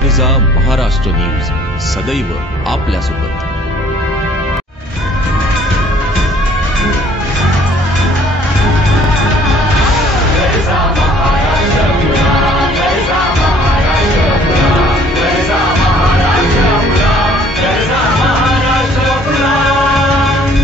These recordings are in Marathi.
प्रजा महाराष्ट्र न्यूज सदैव आपल्यासोबत.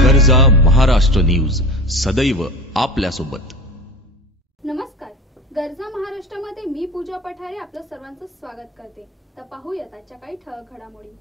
गरजा महाराष्ट्र न्यूज सदैव आपल्यासोबत. नमस्कार. गरजा महाराष्ट्रामध्ये मी पूजा पठारे आपलं सर्वांचं स्वागत करते. तर पाहूयात आजच्या काही ठळक घडामोडी.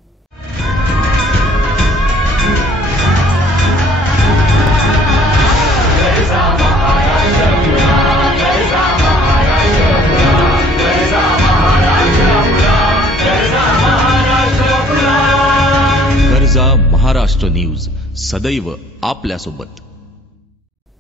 महाराष्ट्र न्यूज सदैव आपल्यासोबत.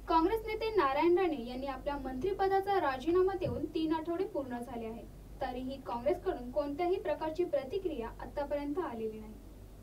काँग्रेस नेते नारायण राणे यांनी आपल्या मंत्रिपदाचा राजीनामा देऊन तीन आठवडे पूर्ण झाले आहेत. तरीही काँग्रेसकडून कोणत्याही प्रकारची प्रतिक्रिया आतापर्यंत आलेली नाही.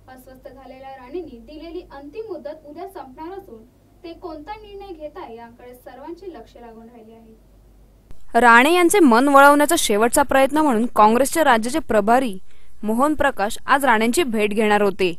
अस्वस्थ झालेल्या राणेंनी दिलेली अंतिम मुदत उद्या संपणार असून ते कोणता निर्णय घेता याकडे सर्वांचे लक्ष लागून राहिले आहे. राणे यांचे मन वळवण्याचा शेवटचा प्रयत्न म्हणून काँग्रेसचे राज्याचे प्रभारी मोहन प्रकाश आज राणेंची भेट घेणार होते.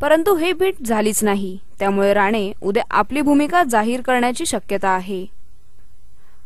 परंतु हे भेट झालीच नाही. त्यामुळे राणे उद्या आपली भूमिका जाहीर करण्याची शक्यता आहे.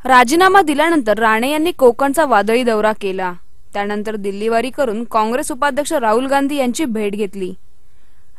राजीनामा दिल्यानंतर राणे यांनी कोकणचा वादळी दौरा केला. त्यानंतर दिल्लीवारी करून काँग्रेस उपाध्यक्ष राहुल गांधी यांची भेट घेतली.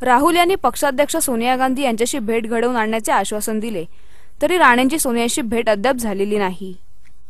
राहुल यांनी पक्षाध्यक्ष सोनिया गांधी यांच्याशी भेट घडवून आणण्याचे आश्वासन दिले तरी राणेंची सोनियाशी भेट अद्याप झालेली नाही.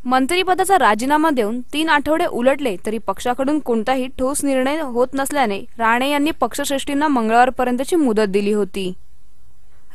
मंत्रिपदाचा राजीनामा देऊन तीन आठवडे उलटले तरी पक्षाकडून कोणताही ठोस निर्णय होत नसल्याने राणे यांनी पक्षश्रेष्ठींना मंगळवारपर्यंतची मुदत दिली होती.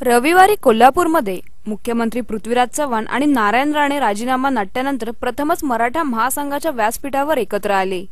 रविवारी कोल्हापूरमध्ये मुख्यमंत्री पृथ्वीराज चव्हाण आणि नारायण राणे राजीनामा नाट्यानंतर प्रथमच मराठा महासंघाच्या व्यासपीठावर एकत्र आले.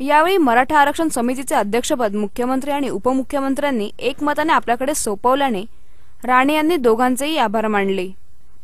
यावेळी मराठा आरक्षण समितीचे अध्यक्षपद मुख्यमंत्री आणि उपमुख्यमंत्र्यांनी एकमताने आपल्याकडे सोपवल्याने राणे यांनी दोघांचेही आभार मानले.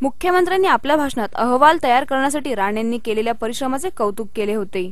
मुख्यमंत्र्यांनी आपल्या भाषणात अहवाल तयार करण्यासाठी राणेंनी केलेल्या परिश्रमाचे कौतुक केले होते.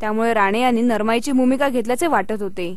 त्यामुळे राणे यांनी नरमाईची भूमिका घेतल्याचे वाटत होते.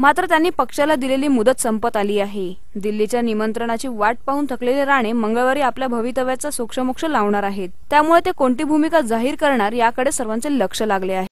मात्र त्यांनी पक्षाला दिलेली मुदत संपत आली आहे. दिल्लीच्या निमंत्रणाची वाट पाहून थकलेले राणे मंगळवारी आपल्या भवितव्याचा सूक्ष्मोक्ष लावणार आहेत. त्यामुळे ते कोणती भूमिका जाहीर करणार याकडे सर्वांचे लक्ष लागले आहे.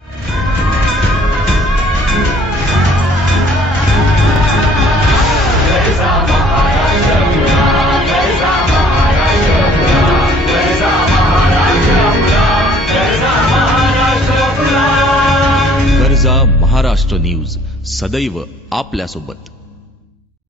महाराष्ट्र न्यूज सदैव आपल्यासोबत.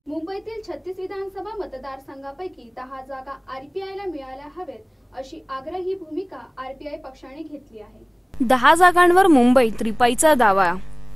मुंबईतील छत्तीस विधानसभा मतदारसंघापैकी दहा जागा आरपीआयला मिळाल्या हवेत अशी आग्रही भूमिका आरपीआय पक्षाने घेतली आहे. दहा जागांवर मुंबई त्रिपाईचा दावा.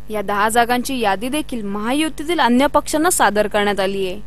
या दहा जागांची यादी देखील महायुतीतील अन्य पक्षांना सादर करण्यात आली आहे.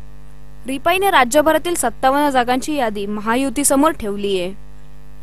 रिपाईने राज्यभरातील सत्तावन्न जागांची यादी महायुतीसमोर ठेवली आहे.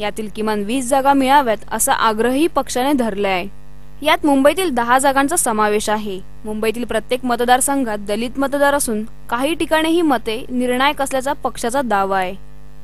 यातील किमान वीस जागा मिळाव्यात असा आग्रही पक्षाने धरला आहे यात मुंबईतील दहा जागांचा समावेश आहे. मुंबईतील प्रत्येक मतदारसंघात दलित मतदार असून काही ठिकाणी ही मते निर्णायक असल्याचा पक्षाचा दावा आहे.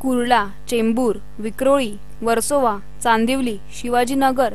कुर्ला चेंबूर विक्रोळी वर्सोवा चांदिवली शिवाजीनगर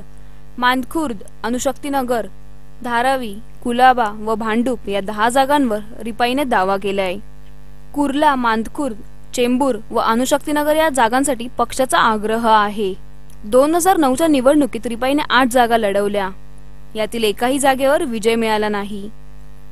मानखुर्द अनुशक्तीनगर धारावी कुलाबा व भांडूप या दहा जागांवर रिपाईने दावा केला आहे कुर्ला मांदखुर्द चेंबूर व अनुशक्तीनगर या जागांसाठी पक्षाचा आग्रह आहे. दोन हजार नऊच्या निवडणुकीत रिपाईने आठ जागा लढवल्या. यातील एकाही जागेवर विजय मिळाला नाही.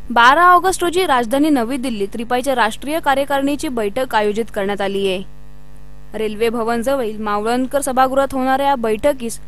बारा ऑगस्ट रोजी राजधानी नवी दिल्लीत रिपाईच्या राष्ट्रीय कार्यकारिणीची बैठक आयोजित करण्यात आली आहे रेल्वे भवन जवळील मावळणकर सभागृहात होणाऱ्या या बैठकीस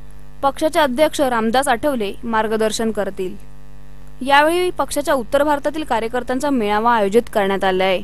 पक्षाचे अध्यक्ष रामदास आठवले मार्गदर्शन करतील. यावेळी पक्षाच्या उत्तर भारतातील कार्यकर्त्यांचा मेळावा आयोजित करण्यात आला आहे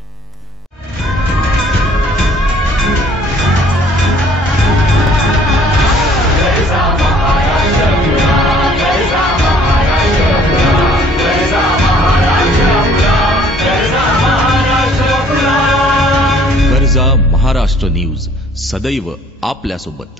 महाराष्ट्र न्यूज सदैव आपल्यासोबत.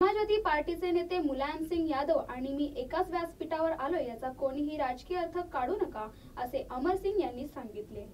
समाजवादी पार्टीचे नेते मुलायम सिंग यादव आणि मी एकाच व्यासपीठावर आलोय याचा कोणीही राजकीय अर्थ काढू नका असे अमर सिंग यांनी सांगितले.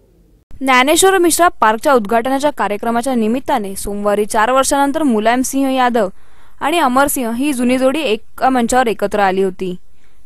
ज्ञानेश्वर मिश्रा पार्कच्या उद्घाटनाच्या कार्यक्रमाच्या निमित्ताने सोमवारी चार वर्षानंतर मुलायम सिंह यादव आणि अमरसिंह ही जुनी जोडी एका मंचावर एकत्र आली होती.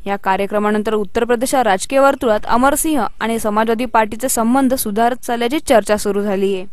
या कार्यक्रमानंतर उत्तर प्रदेशच्या राजकीय वर्तुळात अमरसिंह आणि समाजवादी पार्टीचे संबंध सुधारत चालल्याची चर्चा सुरू झाली आहे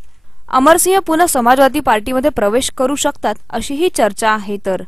अमरसिंह पुन्हा समाजवादी पार्टीमध्ये प्रवेश करू शकतात अशी ही चर्चा आहे तर.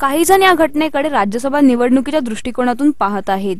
काही जण या घटनेकडे राज्यसभा निवडणुकीच्या दृष्टिकोनातून पाहत आहेत.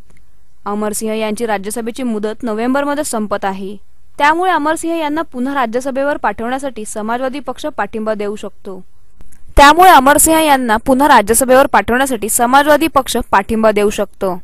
अमरसिंह यांची राज्यसभेची मुदत नोव्हेंबरमध्ये संपत आहे. त्यामुळे अमरसिंह यांना पुन्हा राज्यसभेवर पाठवण्यासाठी समाजवादी पक्ष पाठिंबा देऊ शकतो. त्यामुळे अमरसिंह यांना पुन्हा राज्यसभेवर पाठवण्यासाठी समाजवादी पक्ष पाठिंबा देऊ शकतो.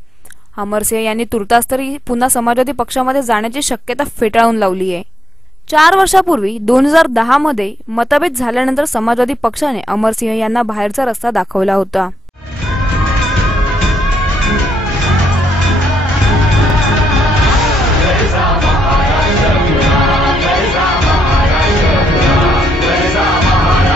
अमरसिंह यांनी तुर्तास तरी पुन्हा समाजवादी पक्षामध्ये जाण्याची शक्यता फेटाळून लावली आहे चार वर्षापूर्वी दोन हजार दहा मध्ये मतभेद झाल्यानंतर समाजवादी पक्षाने अमरसिंह यांना बाहेरचा रस्ता दाखवला होता.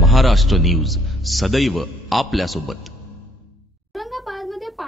महाराष्ट्र न्यूज सदैव आपल्यासोबत.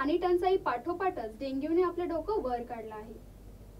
पाणी टंचाई पाठोपाठच डेंग्यूने आपलं डोकं वर काढलं आहे.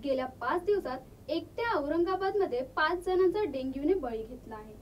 गेल्या पाच दिवसात एकट्या औरंगाबादमध्ये पाच जणांचा डेंग्यूने बळी घेतला आहे.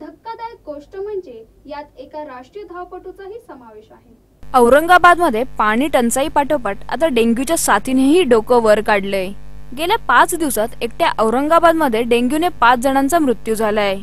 धक्कादायक गोष्ट म्हणजे यात एका राष्ट्रीय धावपटूचाही समावेश आहे. औरंगाबादमध्ये पाणी टंचाई पाठोपाठ आता डेंग्यूच्या साथीनेही डोकं वर काढलंय. गेल्या पाच दिवसात एकट्या औरंगाबादमध्ये डेंग्यूने पाच जणांचा मृत्यू झालाय.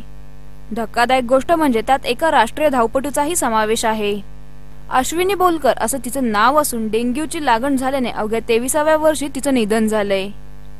धक्कादायक गोष्ट म्हणजे त्यात एका राष्ट्रीय धावपटूचाही समावेश आहे. अश्विनी बोलकर असं तिचं नाव असून डेंग्यूची लागण झाल्याने अवघ्या तेविसाव्या वर्षी तिचं निधन झालंय.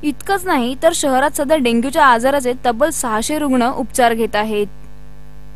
इतकंच नाही तर शहरात सध्या डेंग्यूच्या आजाराचे तब्बल सहाशे रुग्ण उपचार घेत आहेत.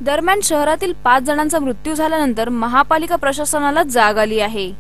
दरम्यान शहरातील पाच जणांचा मृत्यू झाल्यानंतर महापालिका प्रशासनाला जाग आली आहे.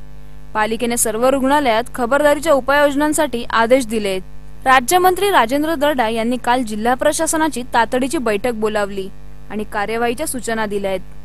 पालिकेने सर्व रुग्णालयात खबरदारीच्या उपाययोजनांसाठी आदेश दिलेत. राज्यमंत्री राजेंद्र दर्डा यांनी काल जिल्हा प्रशासनाची तातडीची बैठक बोलावली आणि कार्यवाहीच्या सूचना दिल्या आहेत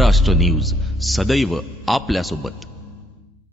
महाराष्ट्र न्यूज सदैव आपल्यासोबत.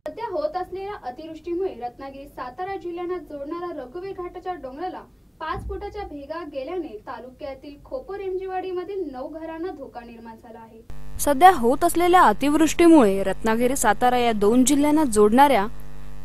सध्या होत असलेल्या अतिवृष्टीमुळे रत्नागिरी सातारा जिल्ह्यांना जोडणारा रघुवीर घाटाच्या डोंगराला पाच फुटाच्या भेगा गेल्याने तालुक्यातील खोपोर एमजीवाडीमधील नऊ घरांना धोका निर्माण झाला आहे. सध्या होत असलेल्या अतिवृष्टीमुळे रत्नागिरी सातारा या दोन जिल्ह्यांना जोडणाऱ्या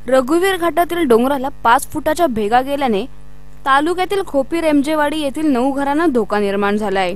रघुवीर घाटातील डोंगराला पाच फुटाच्या भेगा गेल्याने तालुक्यातील खोपीर एमजेवाडी येथील नऊ घरांना धोका निर्माण झालाय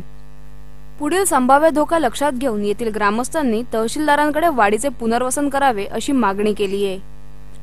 पुढील संभाव्य धोका लक्षात घेऊन येथील ग्रामस्थांनी तहसीलदारांकडे वाडीचे पुनर्वसन करावे अशी मागणी केली आहे.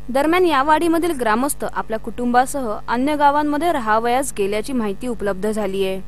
दरम्यान या वाडीमधील ग्रामस्थ आपल्या कुटुंबासह अन्य गावांमध्ये राहावयास गेल्याची माहिती उपलब्ध झाली आहे.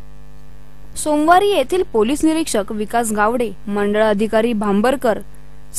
सोमवारी येथील पोलीस निरीक्षक विकास गावडे मंडळ अधिकारी भांबरकर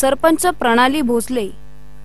सरपंच प्रणाली भोसले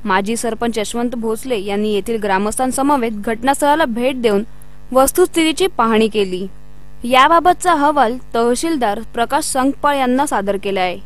माजी सरपंच यशवंत भोसले यांनी येथील ग्रामस्थांसमवेत घटनास्थळाला भेट देऊन वस्तुस्थितीची पाहणी केली. याबाबतचा अहवाल तहसीलदार प्रकाश संकपाळ यांना सादर केला आहे.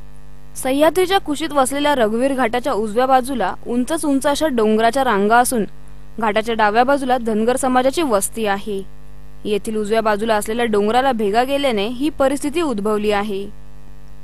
सह्याद्रीच्या कुशीत वसलेल्या रघुवीर घाटाच्या उजव्या बाजूला उंचच उंच अशा डोंगराच्या रांगा असून घाटाच्या डाव्या बाजूला धनगर समाजाची वस्ती आहे. येथील उजव्या बाजूला असलेल्या डोंगराला भेगा गेल्याने ही परिस्थिती उद्भवली आहे.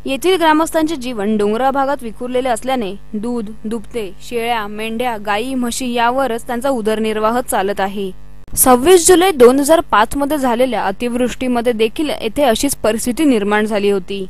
येथील ग्रामस्थांचे जीवन डोंगराळ भागात विखुरलेले असल्याने दूध दुभते शेळ्या मेंढ्या गायी म्हशी यावरच त्यांचा उदरनिर्वाह चालत आहे. सव्वीस जुलै दोन हजार पाच मध्ये झालेल्या अतिवृष्टीमध्ये देखील येथे अशीच परिस्थिती निर्माण झाली होती.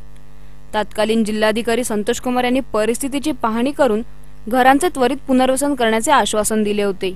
तत्कालीन जिल्हाधिकारी संतोष कुमार यांनी परिस्थितीची पाहणी करून घरांचे त्वरित पुनर्वसन करण्याचे आश्वासन दिले होते.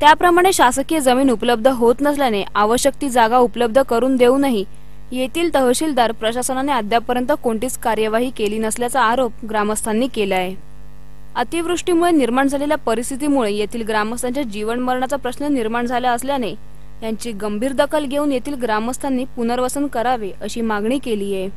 त्याप्रमाणे शासकीय जमीन उपलब्ध होत नसल्याने आवश्यक ती जागा उपलब्ध करून देऊनही येथील तहसीलदार प्रशासनाने अद्यापर्यंत कोणतीच कार्यवाही केली नसल्याचा आरोप ग्रामस्थांनी केला आहे अतिवृष्टीमुळे निर्माण झालेल्या परिस्थितीमुळे येथील ग्रामस्थांच्या जीवनमरणाचा प्रश्न निर्माण झाला असल्याने यांची गंभीर दखल घेऊन येथील ग्रामस्थांनी पुनर्वसन करावे अशी मागणी केली आहे.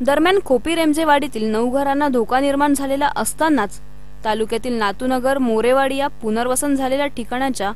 दरम्यान खोपी रेमजेवाडीतील नऊ घरांना धोका निर्माण झालेला असतानाच तालुक्यातील नातूनगर मोरेवाडी या पुनर्वसन झालेल्या ठिकाणाच्या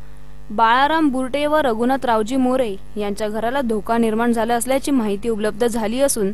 बाळाराम बुरटे व रघुनाथ रावजी मोरे यांच्या घराला धोका निर्माण झाला असल्याची माहिती उपलब्ध झाली असून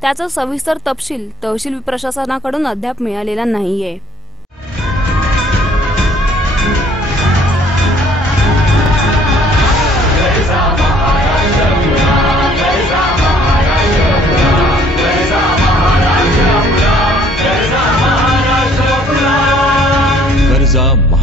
त्याचा सविस्तर तपशील तहसील प्रशासनाकडून अद्याप मिळालेला नाहीये.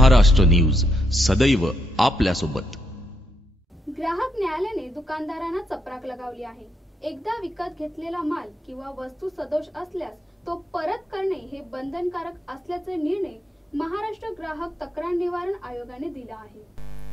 महाराष्ट्र न्यूज सदैव आपल्यासोबत. ग्राहक न्यायालयाने दुकानदारांना चपराक लगावली आहे. एकदा विकत घेतलेला माल किंवा वस्तू सदोष असल्यास तो परत करणे हे बंधनकारक असल्याचे निर्णय महाराष्ट्र ग्राहक तक्रार निवारण आयोगाने दिला आहे.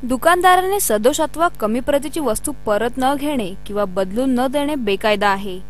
दुकानदाराने सदोष अथवा कमी प्रतीची वस्तू परत न घेणे किंवा बदलून न देणे बेकायदा आहे.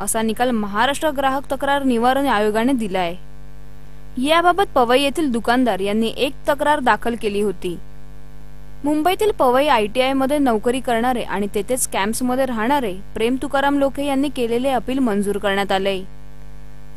असा निकाल महाराष्ट्र ग्राहक तक्रार निवारण आयोगाने दिलाय. याबाबत पवई येथील दुकानदार यांनी एक तक्रार दाखल केली होती. मुंबईतील पवई आयटीआयमध्ये नोकरी करणारे आणि तेथेच कॅम्प्समध्ये राहणारे प्रेम तुकाराम लोके यांनी केलेले अपील मंजूर करण्यात आले.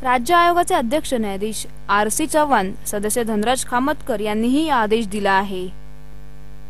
राज्य आयोगाचे अध्यक्ष न्यायाधीश आर सी चव्हाण सदस्य धनराज खामतकर यांनीही आदेश दिला आहे.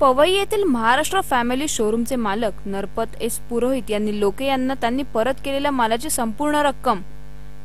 पवई येथील महाराष्ट्र फॅमिली शोरूमचे मालक नरपत एस पुरोहित यांनी लोके यांना त्यांनी परत केलेल्या मालाची संपूर्ण रक्कम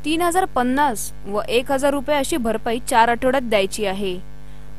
तीन हजार पन्नास व एक हजार रुपये अशी भरपाई चार आठवड्यात द्यायची आहे.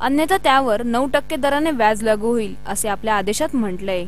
अन्यथा त्यावर नऊ टक्के दराने व्याज लागू होईल असे आपल्या आदेशात म्हटलंय.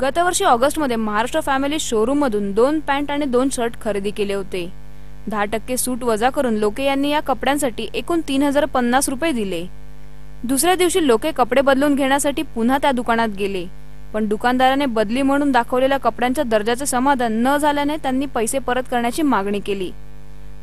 गतवर्षी ऑगस्टमध्ये महाराष्ट्र फॅमिली शोरूम मधून दोन पॅन्ट आणि दोन शर्ट खरेदी केले होते. दहा टक्के सूट वजा करून लोके यांनी या कपड्यांसाठी एकूण तीन हजार पन्नास रुपये दिले. दुसऱ्या दिवशी लोके कपडे बदलून घेण्यासाठी पुन्हा त्या दुकानात गेले. पण दुकानदाराने बदली म्हणून दाखवलेल्या कपड्यांच्या दर्जाचे समाधान न झाल्याने त्यांनी पैसे परत करण्याची मागणी केली.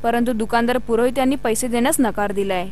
परंतु दुकानदार पुरोहित यांनी पैसे देण्यास नकार दिलाय.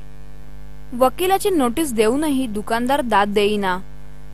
वकिलाची नोटीस देऊनही दुकानदार दाद देईना.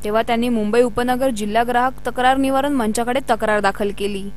तेव्हा त्यांनी मुंबई उपनगर जिल्हा ग्राहक तक्रार निवारण मंचाकडे तक्रार दाखल केली.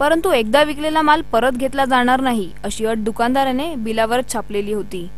परंतु एकदा विकलेला माल परत घेतला जाणार नाही अशी अट दुकानदाराने बिलावर छापलेली होती.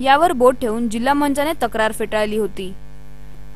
यावर बोट ठेवून जिल्हा मंचाने तक्रार फेटाळली होती.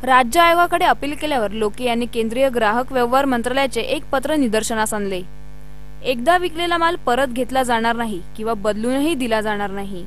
राज्य आयोगाकडे अपील केल्यावर लोके यांनी केंद्रीय ग्राहक व्यवहार मंत्रालयाचे एक पत्र निदर्शनास आणले. एकदा विकलेला माल परत घेतला जाणार नाही किंवा बदलूनही दिला जाणार नाही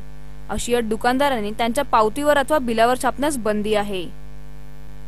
अशी अट दुकानदारांनी त्यांच्या पावतीवर अथवा बिलावर छापण्यास बंदी आहे.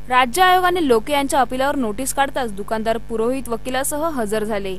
राज्य आयोगाने लोके यांच्या अपिलावर नोटीस काढताच दुकानदार पुरोहित वकिलासह हजर झाले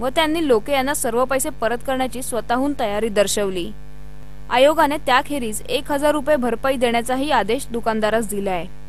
व त्यांनी लोके यांना सर्व पैसे परत करण्याची स्वतःहून तयारी दर्शवली. आयोगाने त्याखेरीज एक हजार रुपये भरपाई देण्याचाही आदेश दुकानदारास दिलाय. आहे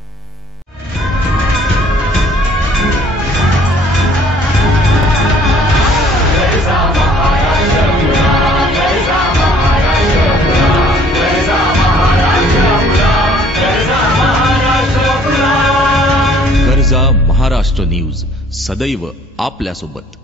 महाराष्ट्र न्यूज सदैव आपल्यासोबत.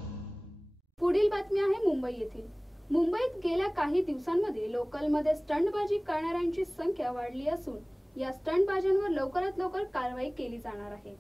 पुढील बातमी आहे मुंबई येथील. मुंबईत गेल्या काही दिवसांमध्ये लोकलमध्ये स्टंटबाजी करणाऱ्यांची संख्या वाढली असून या स्टंटबाजांवर लवकरात लवकर कारवाई केली जाणार आहे.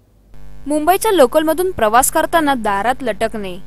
मुंबईच्या लोकलमधून प्रवास करताना दारात लटकणे.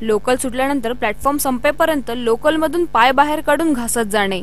लोकल सुटल्यानंतर प्लॅटफॉर्म संपेपर्यंत लोकलमधून पाय बाहेर काढून घासत जाणे.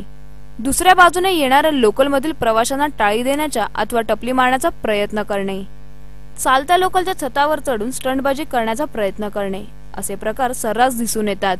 दुसऱ्या बाजूने येणाऱ्या लोकलमधील प्रवाशांना टाळी देण्याचा अथवा टपली मारण्याचा प्रयत्न करणे. चालत्या लोकलच्या छतावर चढून स्टंटबाजी करण्याचा प्रयत्न करणे असे प्रकार सर्रास दिसून येतात.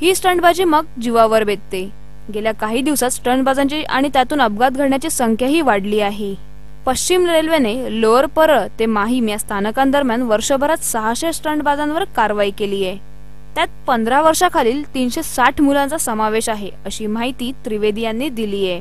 ही स्टंटबाजी मग जीवावर बेतते. गेल्या काही दिवसात स्टंटबाजांची आणि त्यातून अपघात घडण्याची संख्याही वाढली आहे. पश्चिम रेल्वेने लोअर परळ ते माहीम या स्थानकांदरम्यान वर्षभरात सहाशे स्टंटबाजांवर कारवाई केली आहे. त्यात पंधरा वर्षाखालील तीनशे साठ मुलांचा समावेश आहे अशी माहिती त्रिवेदी यांनी दिली आहे.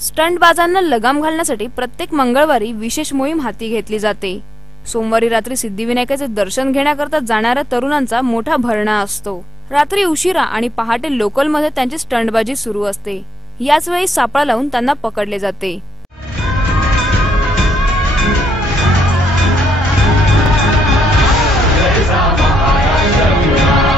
स्टंटबाजांना लगाम घालण्यासाठी प्रत्येक मंगळवारी विशेष मोहीम हाती घेतली जाते. सोमवारी रात्री सिद्धिविनायकाचे दर्शन घेण्याकरता जाणाऱ्या तरुणांचा मोठा भरणा असतो. रात्री उशिरा आणि पहाटे लोकलमध्ये त्यांची स्टंटबाजी सुरू असते. याच वेळी सापळा लावून त्यांना पकडले जाते.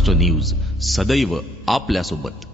महाराष्ट्र न्यूज सदैव आपल्यासोबत.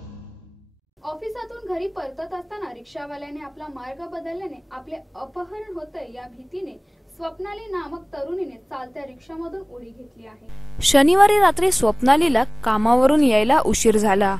ऑफिसातून घरी परतत असताना रिक्षावाल्याने आपला मार्ग बदलल्याने आपले अपहरण होतंय या भीतीने स्वप्नाली नामक तरुणीने चालत्या रिक्षामधून उडी घेतली आहे. शनिवारी रात्री स्वप्नालीला कामावरून यायला उशीर झाला.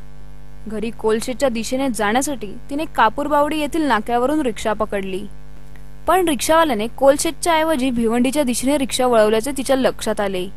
घरी कोलशेच्या दिशेने जाण्यासाठी तिने कापूरबावडी येथील नाक्यावरून रिक्षा पकडली. पण रिक्षावाल्याने कोलशेटच्या ऐवजी भिवंडीच्या दिशेने रिक्षा वळवल्याचे तिच्या लक्षात आले.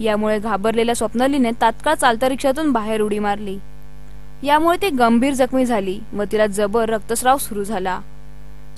यामुळे घाबरलेल्या स्वप्नालीने तात्काळ चालत्या रिक्षातून बाहेर उडी मारली. यामुळे ती गंभीर जखमी झाली. व तिला जबर रक्तस्राव सुरू झाला.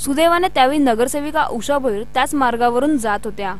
सुदैवाने त्यावेळी नगरसेविका उषा भोईर त्याच मार्गावरून जात होत्या.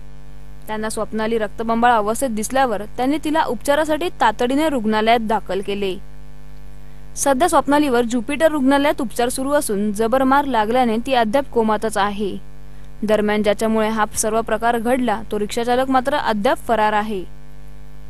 त्यांना स्वप्नाली रक्तबंबाळ अवस्थेत दिसल्यावर त्यांनी तिला उपचारासाठी तातडीने रुग्णालयात दाखल केले. सध्या स्वप्नालीवर ज्युपिटर रुग्णालयात उपचार सुरू असून जबर मार लागल्याने ती अद्याप कोमातच आहे. दरम्यान ज्याच्यामुळे हा सर्व प्रकार घडला तो रिक्षाचालक मात्र अद्याप फरार आहे.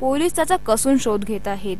पोलीस त्याचा कसून शोध घेत आहेत.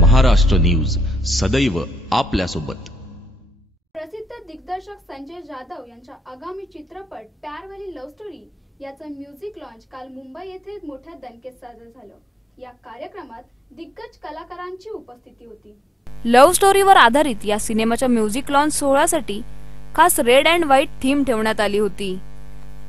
महाराष्ट्र न्यूज. सदैव आपल्यासोबत. प्रसिद्ध दिग्दर्शक संजय जाधव यांच्या आगामी चित्रपट प्यारवाली लव्ह स्टोरी याचं म्युझिक लॉन्च काल मुंबई येथे मोठ्या दणकेत साजरं झालं. या कार्यक्रमात दिग्गज कलाकारांची उपस्थिती होती. लव्ह स्टोरीवर आधारित या सिनेमाच्या म्युझिक लॉन्च सोहळ्यासाठी खास रेड अँड व्हाईट थीम ठेवण्यात आली होती.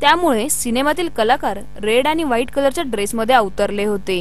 त्यामुळे सिनेमातील कलाकार रेड आणि व्हाईट कलरच्या ड्रेसमध्ये अवतरले होते.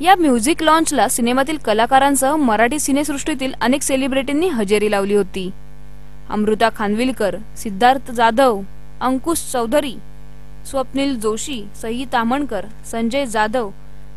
या म्युझिक लॉन्चला सिनेमातील कलाकारांसह मराठी सिनेसृष्टीतील अनेक सेलिब्रिटींनी हजेरी लावली होती. अमृता खानविलकर सिद्धार्थ जाधव अंकुश चौधरी स्वप्नील जोशी सई तामणकर संजय जाधव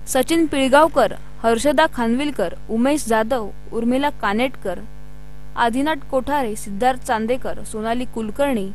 सचिन पिळगावकर हर्षदा खानविलकर उमेश जाधव उर्मिला कानेटकर आदिनाथ कोठारे सिद्धार्थ चांदेकर सोनाली कुलकर्णी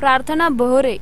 प्रार्थना बहोरे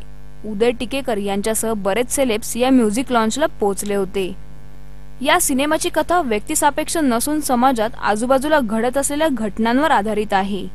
उदय टिकेकर यांच्यासह बरेच सेलेब्स या म्युझिक लॉन्चला पोहोचले होते. या सिनेमाची कथा व्यक्तिसापेक्ष नसून समाजात आजूबाजूला घडत असलेल्या घटनांवर आधारित आहे.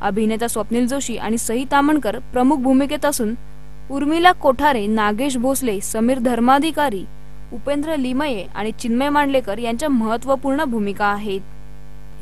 अभिनेता स्वप्नील जोशी आणि सई तामणकर प्रमुख भूमिकेत असून उर्मिला कोठारे नागेश भोसले समीर धर्माधिकारी उपेंद्र लिमये आणि चिन्मय मांडलेकर यांच्या महत्त्वपूर्ण भूमिका आहेत.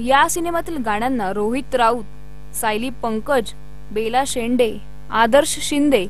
या सिनेमातील गाण्यांना रोहित राऊत सायली पंकज बेला शेंडे आदर्श शिंदे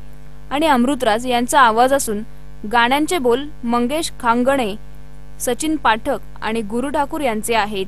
आणि अमृतराज यांचा आवाज असून गाण्यांचे बोल मंगेश खांगणे सचिन पाठक आणि गुरु ठाकूर यांचे आहेत.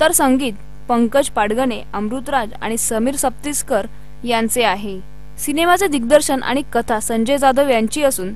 तर संगीत पंकज पाडगणे अमृतराज आणि समीर सप्तिस्कर यांचे आहे. सिनेमाचे दिग्दर्शन आणि कथा संजय जाधव यांची असून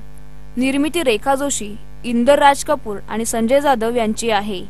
निर्मिती रेखा जोशी इंदर राज कपूर आणि संजय जाधव यांची आहे.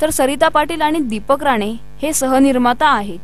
तर सरिता पाटील आणि दीपक राणे हे सहनिर्माता आहेत.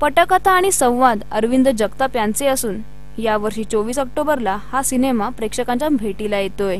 पटकथा आणि संवाद अरविंद जगताप यांचे असून यावर्षी चोवीस ऑक्टोबरला हा सिनेमा प्रेक्षकांच्या भेटीला येतोय.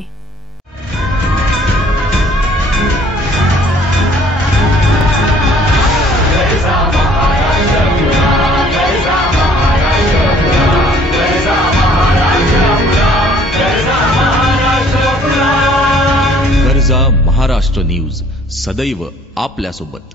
महाराष्ट्र न्यूज सदैव आपल्यासोबत.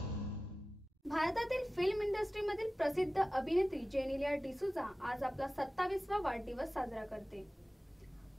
भारतातील फिल्म इंडस्ट्रीमधील प्रसिद्ध अभिनेत्री जेनिलिया डिसूजा आज आपला सत्तावीसवा वाढदिवस साजरा करते.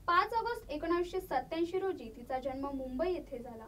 पाच ऑगस्ट एकोणीसशे सत्याऐंशी रोजी तिचा जन्म मुंबई येथे झाला.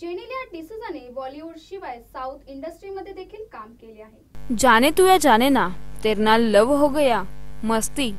जेनिलिया डिसूजाने बॉलिवूड शिवाय साऊथ इंडस्ट्रीमध्ये देखील काम केले आहे. जाने तू या जाने ना तेरे नाल लव हो गया मस्ती.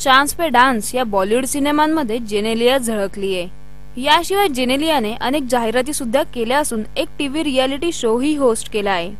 चान्स पे डान्स या बॉलिवूड सिनेमांमध्ये जेनेलिया झळकली आहे याशिवाय जेनेलियाने अनेक जाहिराती सुद्धा केल्या असून एक टीव्ही रियालिटी शो ही होस्ट केला आहे.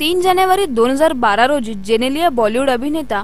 तीन जानेवारी दोन हजार बारा रोजी जेनेलिया बॉलिवूड अभिनेता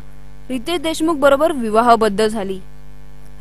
रितेश देशमुख बरोबर विवाहबद्ध झाली.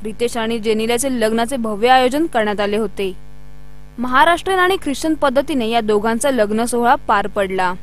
रितेश आणि जेनेलियाचे लग्नाचे भव्य आयोजन करण्यात आले होते. महाराष्ट्रीयन आणि ख्रिश्चन पद्धतीने या दोघांचा लग्न सोहळा पार पडला.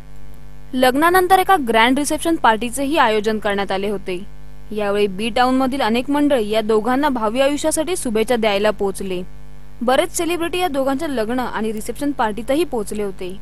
लग्नानंतर एका ग्रँड रिसेप्शन पार्टीचेही आयोजन करण्यात आले होते. यावेळी बी टाउन मधील अनेक मंडळी या दोघांना भावी आयुष्यासाठी शुभेच्छा द्यायला पोहोचले. बरेच सेलिब्रिटी या दोघांच्या लग्न आणि रिसेप्शन पार्टीतही पोहोचले होते.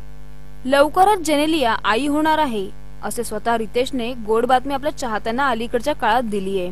लवकरच जेनेलिया आई होणार आहे असे स्वतः रितेशने गोड बातमी आपल्या चाहत्यांना अलीकडच्या काळात दिली आहे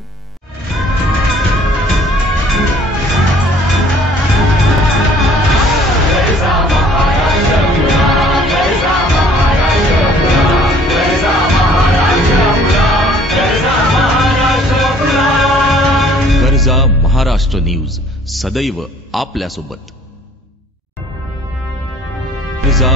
महाराष्ट्र न्यूज सदैव आपल्यासोबत.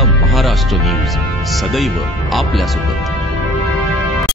महाराष्ट्र न्यूज सदैव आपल्यासोबत.